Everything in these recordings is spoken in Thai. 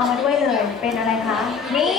เอามาด้วยเลยเป็นอะไรคะ นี่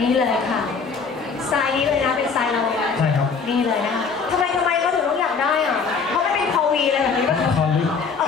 นี่เลยค่ะไซส์นี้เลยนะเป็นไซส์เราเลยนะใช่ครับนี่เลยนะคะทำไมทำไมเขาถึงต้องอยากได้อะเพราะมัเป็นคอวีเลยแบบนี้ป่ะคอลึกอ๋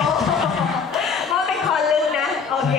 เพราะเป็นคอลึกนะโอเค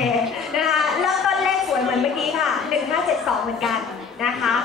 นะคะเริ่มต้นเลขสวยเหมือนเมื่อกี้ค่ะ1572เหมือนกันนะคะ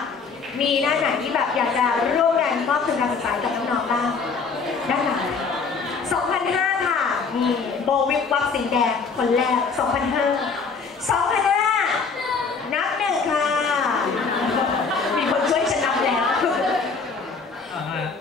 มีหน้าไหนที่แบบอยากจะร่วมกันมอบทุนการศึกษากับน้องๆ บวิบวับสีแดงคนแรก2,500 2,500นับหนึ่งค่ะ มีคนช่วยฉันนับแล้ว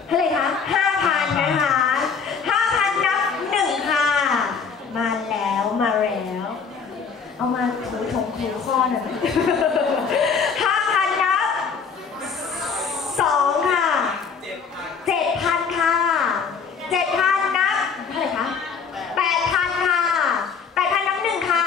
เท่าไหร่คะ5,000 นะคะ 5,000 นับหนึ่งค่ะ มาแล้วมาแล้ว เอามาถูถงถูข้อหน่อย5,000 นับสองค่ะ 7,000 ค่ะ 7,000 นับเท่าไหร่คะ8,000 ค่ะ 8,000 นับหนึ่งค่ะ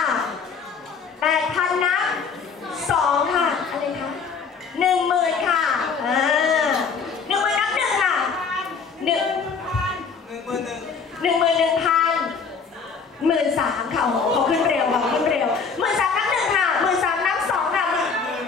8,000 นับสองค่ะ อะไรคะหนึ่งหมื่นค่ะเออหนึ่งหมื่นนับหนึ่งค่ะหนึ่ง หนึ่งหมื่นหนึ่งพันหมื่นสามค่ะโอ้โหเขาขึ้นเร็วเขาขึ้นเร็วหมื่นสามนับหนึ่งค่ะหมื่นสามนับสองค่ะหมื่น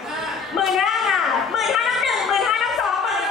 หมื่นห้าค่ะหมื่นห้านับหนึ่งหมื่นห้านับสองหมื่น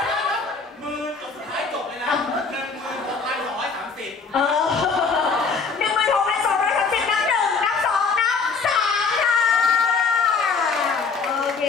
มือสุดท้ายจบเลยนะหนึ่งหมื่นหกพันสองร้อยสามสิบเออหนึ่งหมื่นหกพันสองร้อยสามสิบนับหนึ่งนับสองนับสามค่ะโอเค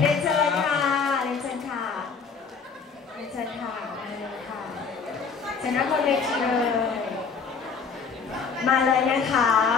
เรียนเชิญค่ะเรียนเชิญค่ะเรียนเชิญค่ะมาเลยค่ะเชิญนั่งบนเวทีเลย มาเลยนะคะ